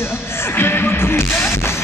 Yeah.